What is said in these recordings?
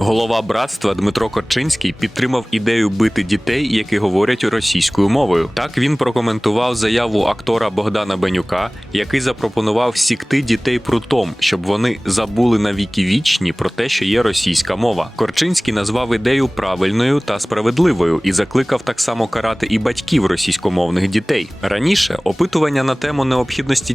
Голова братства Дмитро Корчинський підтримав ідею бити дітей, які говорять російською мовою. Так він прокоментував заяву актора Богдана Бенюка, який запропонував сікти дітей прутом, щоб вони забули на віки вічні про те, що є російська мова. Корчинський назвав ідею правильною та справедливою і закликав так само карати і батьків російськомовних дітей. Раніше опитування на тему необхідності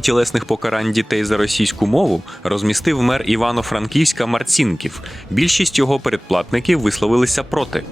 тілесних покарань дітей за російську мову розмістив мер Івано-Франківська Марцінків. Більшість його передплатників висловилися проти.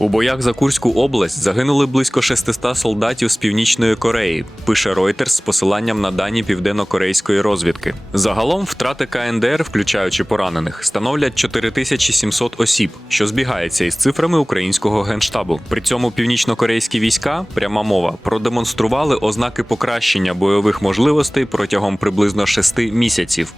У боях за Курську область загинули близько 600 солдатів з північної Кореї. Пише Reuters з посиланням на дані південно-корейської розвідки. Загалом втрати КНДР, включаючи поранених, становлять 4700 осіб, що збігається із цифрами українського генштабу. При цьому північно-корейські війська, пряма мова, продемонстрували ознаки покращення бойових можливостей протягом приблизно шести місяців,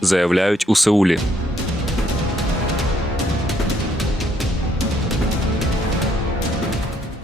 заявляють у Сеулі.